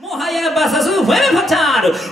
Morraia Basasu, Vem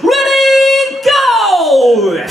Ready, go!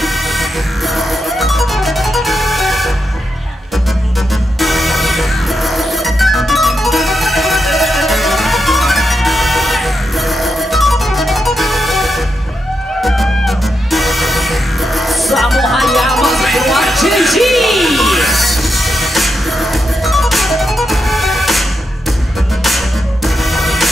Samurai Yama, atingi!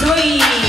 sweet.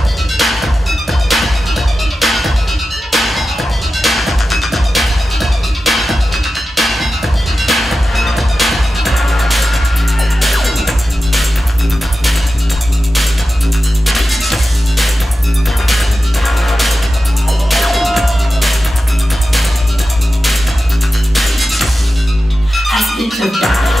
to die.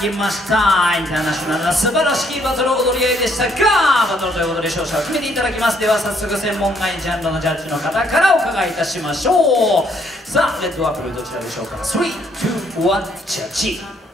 きましたインターナショナルな素晴らしきバトル踊り合いでしたがバトルということで勝者を決めていただきますでは早速専門外ジャンルのジャッジの方からお伺いいたしましょうさあレッドアップルどちらでしょうか。321ジャッジ。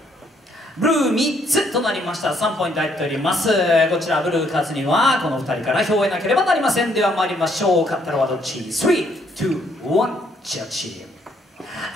ブルー3つとなりました。3ポイント入っております。こちらブルー勝つにはこの2人から票を得なければなりません。では参りましょう。勝ったのはどっち？321ジャッジ。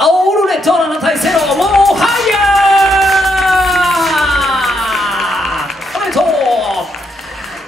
オールレッド7対0もうはや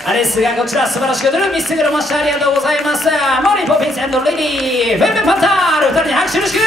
あれですがこちら素晴らしく踊るミスグルマスターありがとうございます。モリーポピンスレディーフェンベンパンタール2人に拍手よろしく。